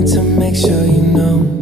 need to make sure you know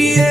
yeah.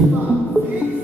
Sim.